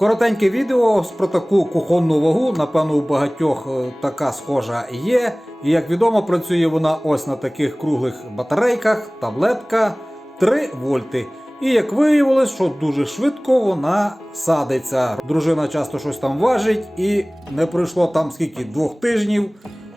Коротеньке відео про таку кухонну вагу, напевно, у багатьох е, така схожа є. І як відомо, працює вона ось на таких круглих батарейках, таблетка 3 вольти. І як виявилось, що дуже швидко вона садиться. Дружина часто щось там важить, і не пройшло там скільки двох тижнів,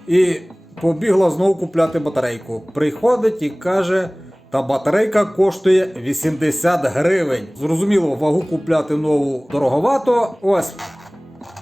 і побігла знову купляти батарейку. Приходить і каже. Та батарейка коштує 80 гривень. Зрозуміло, вагу купляти нову дороговато. Ось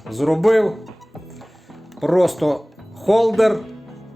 зробив. Просто холдер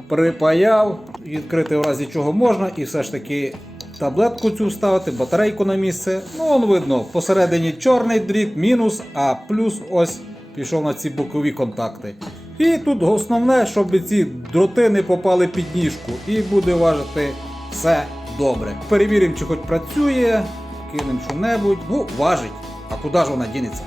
припаяв, відкрити в разі чого можна, і все ж таки таблетку цю вставити, батарейку на місце. Ну, он видно, посередині чорний дріт, мінус, а плюс ось пішов на ці бокові контакти. І тут основне, щоб ці дроти не попали під ніжку, і буде важити все добре. Перевіримо, чи хоч працює, кинемо що-небудь. Ну, важить. А куди ж вона дінеться?